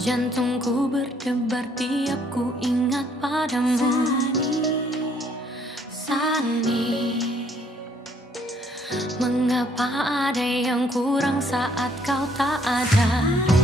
Jantungku berdebar tiap ku ingat padamu. Sani Mengapa ada yang kurang saat kau tak ada?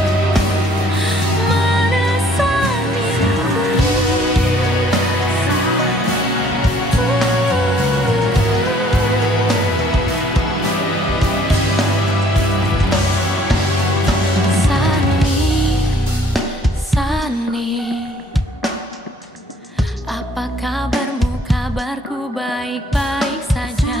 baik-baik saja.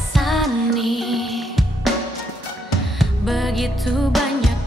Sani Begitu banyak